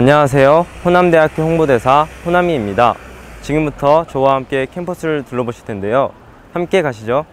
안녕하세요. 호남대학교 홍보대사 호남이입니다. 지금부터 저와 함께 캠퍼스를 둘러보실 텐데요. 함께 가시죠.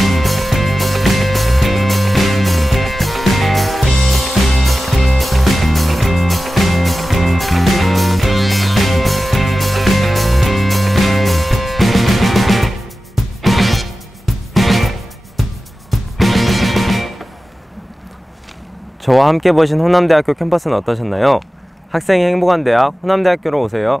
저와 함께 보신 호남대학교 캠퍼스는 어떠셨나요? 학생이 행복한 대학 호남대학교로 오세요.